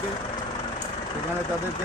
থাকতে সেখানে তাদেরকে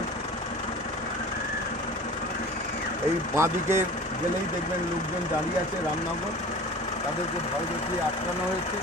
এই বাঁদিকে গেলেই দেখবেন লোকজন দাঁড়িয়ে আছে রামনগর। তাদেরকে ভয় দেখিয়ে আটকানো হয়েছে।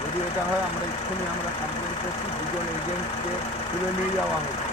যদি এটা হয়, আমরা এক্ষুনি আমরা কমপ্লেন করছি। দুজন এজেন্টকে তুলে নিয়ে যাওয়া হয়েছে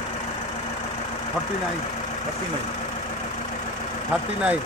forty nine thirty nine thirty nine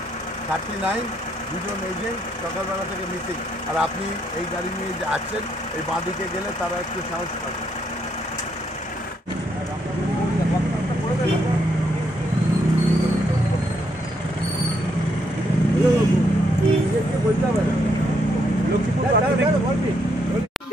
thirty nine দুজন এজেন্ট সকালবেলা থেকে মিসিং আর আপনি এই গাড়ি নিয়ে যে আছেন এই বাঁদিকে গেলে তারা একটু সাহস পাবে।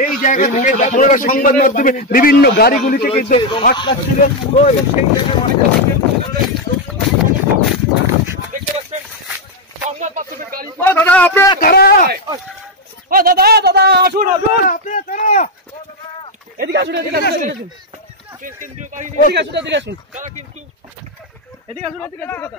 এই জায়গা থেকে আপনারা সংবাদ মাধ্যমে বিভিন্ন গাড়িগুলিকে কিন্তু আটকাচ্ছিলেন এবং সেই জায়গায় অনেকে দাদা আপনারা কারা দাদা দাদা আসুন আসুন। এদিকে আসুন এদিকে আসুন এদিকে আসুন। এদিকে আসুন এদিকে আসুন। এদিকে আসুন এদিকে আসুন।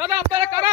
দাদা আপনারা কারা?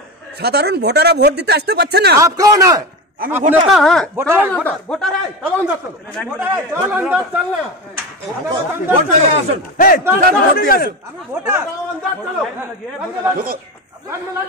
সাধারণ ভোটাররা ভোট দিতে আসতে পারছে না आप कौन है আমি आप ভোটার नेता हैं ভোটার चलो ভোটার अंदर ভোটার है चलो अंदर चलो चलो अंदर चलना ভোট দিয়ে আসুন এই ভোট দিয়ে আসুন আমি ভোটার जाओ अंदर चलो लाइन में लग।